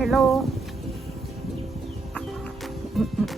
ฮลโล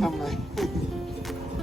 ทำไม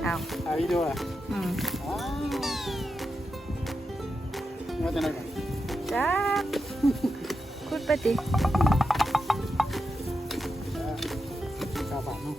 เอาถ่ายวิดีโออะอืมอ้าวมาจากไหนก่อนจ้าคุดไปติอ่าชาวบ้านเนาะ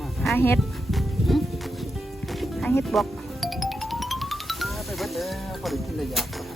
มาอาเฮ็ดอาเฮ็ดบอกอ่าไปเบิดแล้วพอได้กินเลยอยา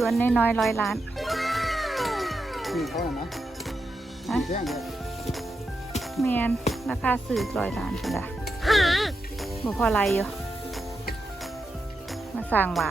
กสวนน้อยๆร้อยล้านนี่เขาน่ะนะฮะแจ้งเลยแมนราคาซื้อร้อยล้านเป็นละบ่พอไรอยู่ มาสร้างว่า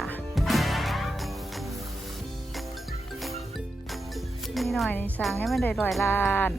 นี่หน่อยนี่สร้างให้มันได้ร้อยล้าน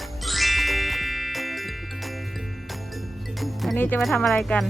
อันนี้จะมาทำอะไรกัน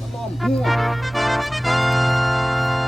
มาล้อมหัว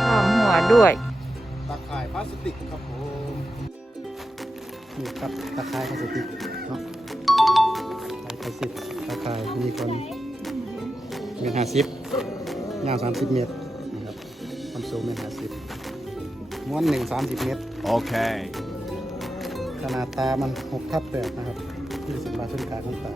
หอมหัวด้วยตะข่ายพลา สติกครับผมนี่ครับตะข่ายพลาสติกเนาะตะข่ายพลาสติกตะข่ายมีคนเมตรห้าสิบยาวสามสิบเมตรนะครับความสูงเมตรห้าสิบม้วนหนึ่งสามสิบเมตร Okay. ขนาดตามันหกทับแปดนะครับที่สัญญาณเส้นกลางของตา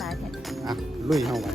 หลายแผ่นอะลุยเข้าไป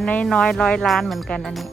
สวนน้อยร้อยล้านเหมือนกันอันนี้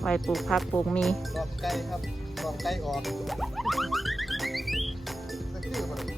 ไว้ปลูกผักปลูกมีรอบไก่ครับรอบไก่ออกสักชื่อบ่ได้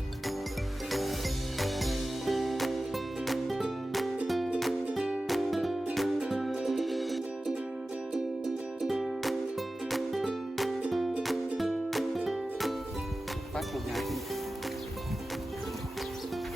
ปักปลูกงานที่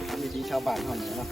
ทำวิธีชาวบ้านเขาเนี่ยนะ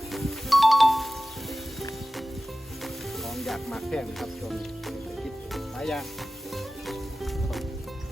อยากมักแป้งนะครับช่วงนี้เศรษฐกิจหลายอย่าง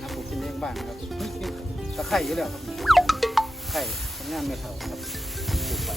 นะปลูกกินเองบ้างนะครับนี่ตะไคร้อยู่แล้วครับไข่ทำงานไม่เท่าครับปลูกไป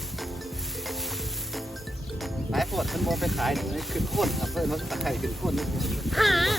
หลายปวดขึ้นโมไปขายเนี่ยนี่ขึ้นโค้นครับเพื่อนว่าตะไคร้ขึ้นโค้นนี่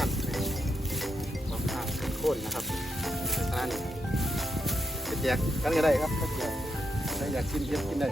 ครับมะพร้าวขึ้นโค้นนะครับทานไปแจกกันก็ได้ครับไปแจกใครอยากกินเก็บกินได้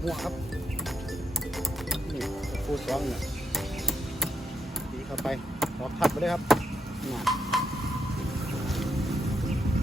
มหัวครับ นี่ฟูสองเนี่ยดีเข้าไปรอบทัดไปเลยครับน่ะ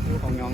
ดูของยอง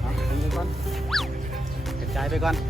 เอาถึงไปก่อน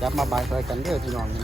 จับมาบายซอยกันเด้อพี่น้องนี่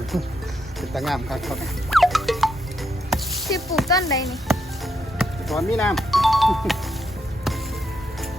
เป็นตางามครับครับที่ปลูกต้นใดนี่ตอนมีน้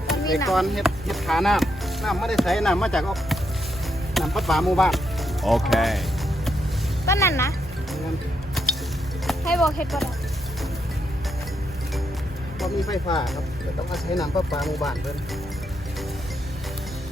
ต้นำมีไอ้หนัก่อนเฮ็ดเฮ็ดขาน้ำน้ำไม่ได้ใส่น้ำมาจากเอาน้ำปัดป่าหมู่บ้าน Okay. ต้นนั้นนะงั้นให้บอกเฮ็ดก็ได้พอมีไฟฟ้าครับก็ต้องอาศัยน้ำปัดป่าหมู่บ้านเพิ่น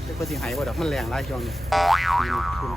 เป็นคนที่หายบ่ดอกมันแรงหลายช่วงนี้นี่คื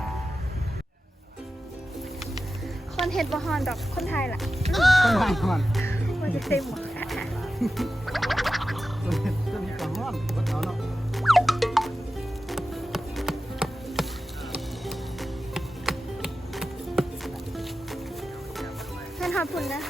อน้ำคนเฮ็ดบ่ฮอนดอกคนไทยล่ะต้นไม้ก่อนมันจะเต็มหมดต้นต้นนี้ก็ห้อนวัดเอาเนาะเพื่อนฮอดพุ่นนะ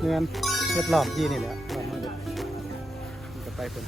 เงินเฮ็ดรอบที่นี่แหละรอบมันเด็ดมันจะไปคน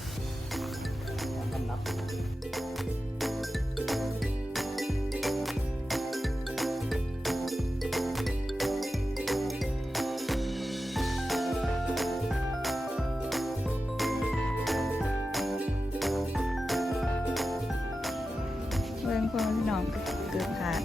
พื่อน้องเกือบขาด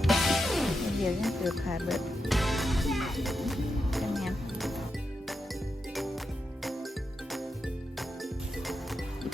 เดี๋ยวยังเกือบขาดเบิดกันไง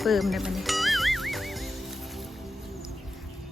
เปิมได้ปะเนี่ย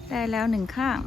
ได้แล้วหนึ่งข้าง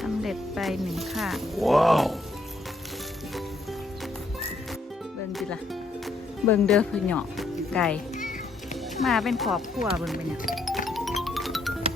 สำเร็จไปหนึ่งข้าง ว้าว เบิ่งจิละเบิ่งเด้อคือหยอกไก่ มาเป็นขอบครัวเบิ่งเป็นหยัง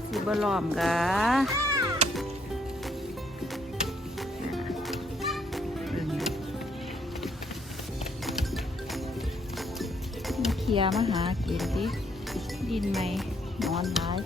สิบ่ล้อมกะเบิ่งนมาเคลียมาหากินดิดินไหมนอนร้าย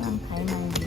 ร่างไขมันดี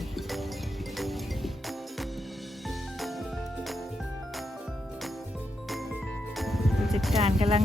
ผู้จัดการกำลัง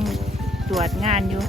ตรวจงานอยู่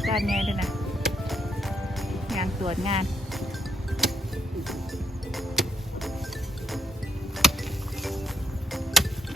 ดการแน่ด้วยนะ งานตรวจงาน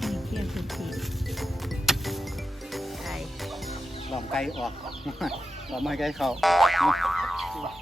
นี่เที่ยวสุดทีไก่หลอมไก่ออกหลอมไม่ให้ไก่เข้า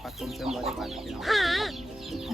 ปัดตุ่มเสริมร้อยดีกว่าพี่น้อง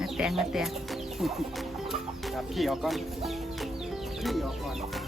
มาแตงมาแตงจับขี้ออกก่อนขี้ออกก่อนครับอ่าน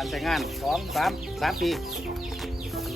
การใช้งานสองสามสามปี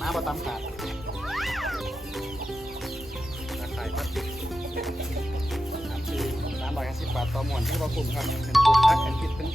น้ำประตำขาดราคาพลาสติกสามปีสามร้อยห้าสิบบาทต่อหมวนที่เรากลุ่มครับเป็นปลูกพักเป็นคิดเป็น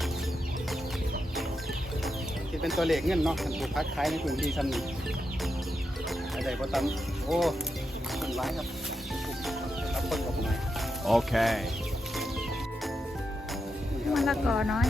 คิดเป็นตัวเลขเงินเนาะเป็นปลูกพักขายในพื้นที่ซ้ำนี้ได้ประตำโอ้มันร้ายครับรับคนกับหน่อย Okay. นี่คมะรับละกอน้อย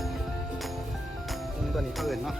ตัวนี้เขาเอื่นเนาะ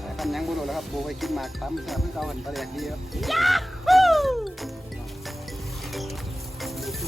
แต่คำยังบุรุษแล้วครับบูไปกินหมากตำแซ่บเพิ่งเก่าหันปลาแดกดีครับยาฮู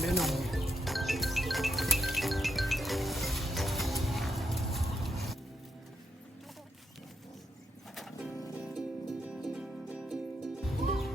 เล่นนม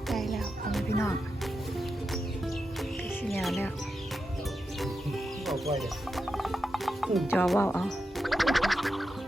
ใกล้แล้วเอาไปพี่น้องใกล้สิแล้วแล้วเอาไว้เลยจอเว่าวเอา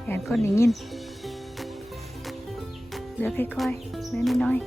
แขนคนอย่างยินเหลือค่อยๆเหลือน้อย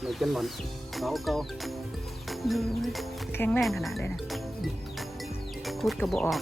หนูเป็นหมอนเสาเก่าๆดูแข็งแรงขนาดเลยนะคุดกระบอกออก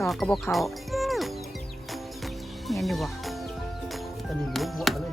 ต่อกระบอกเขาเงียนอยู่บ่อันนี้ลุกหัวเลย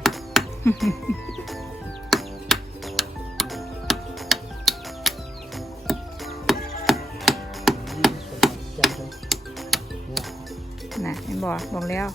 นี่ยน่ะเห็นบ่บอกแล้ว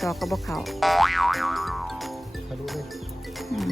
ต่อกระบอกเขาทะลุเลยอืม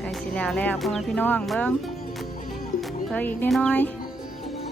ใกล้สิแล้วแล้วพ่อแม่พี่น้องเบิ้งเพิ่มอีกนิดหน้อย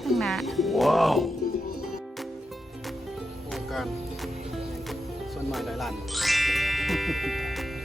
ข้างหน้า Wow. โครงการส่วนหน่อยหลายล้าน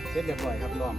เสร็จเรียบร้อยครับรวม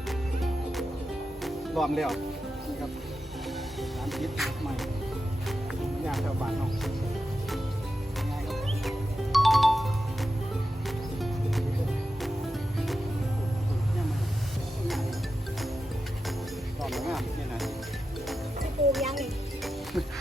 รวมแล้วนี่ครับร้านพิษใหม่ย่างแถวบ้านเรา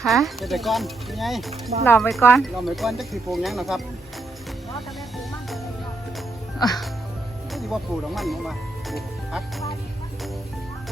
ฮะเดี๋ยวก่อนยังไงรอไปก่อนรอบไปก่อนจะคือปลูกหยังนะครับเนาะแต่แม่ปลูกมันก็เลยเนาะไม่ดีว่าปลูกดอกมันออกมาปลูกพัก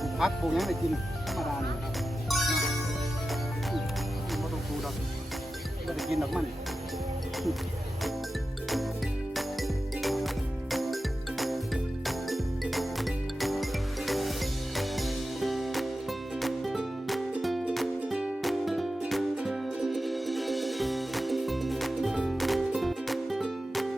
ปลูกพักปลูกหยังไปกินธรรมดาเนี่ยครับอืมไม่ต้องปลูกดอกไม่ได้กินดอกมัน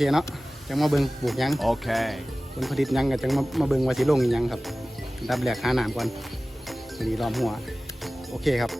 เคเนาะจังมาเบิ่งปลูกหยัง Okay. ผลผลิตหยังก็จังมามาเบิ่งว่าสิลงอิหยังครับอันดับแรกหาน้ำก่อนวันนี้ล้อมหัว โอเคครับ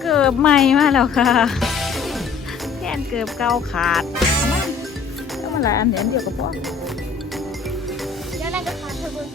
เกือบใหม่มาแล้วค่ะแค่นเกือบเกาขาด หลายอันเดี๋ยวอันเดียวกับพวก เดี๋ยวนั่นก็ขาดเธอบุญ